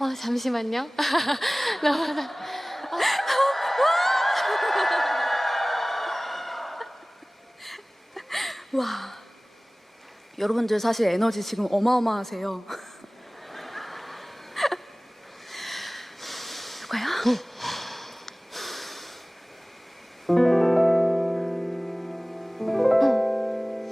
와 잠시만요. 너무 와. 여러분들 사실 에너지 지금 어마어마하세요.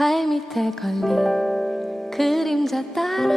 발 밑에 걸린 그림자 따라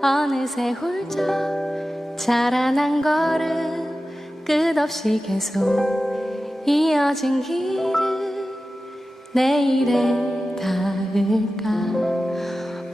어느새 훌쩍 자라난 걸음 끝없이 계속 이어진 길을 내일에 닿을까?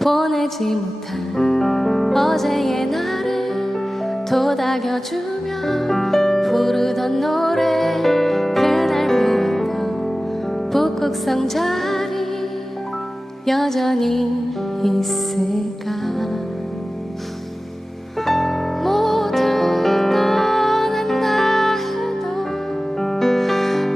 보내지 못한 어제의 나를 도닥여주며 부르던 노래 그날 보았던 북극성 자리 여전히 있을까?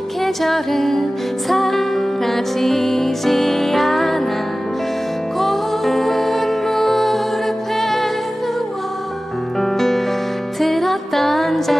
그 계절은 사라지지 않아. 고운 무릎에 누워 들었던 전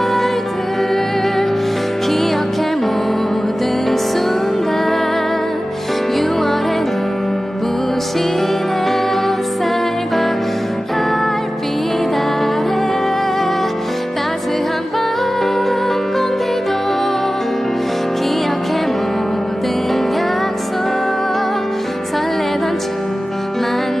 满满。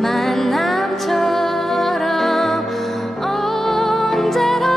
만남처럼 언제라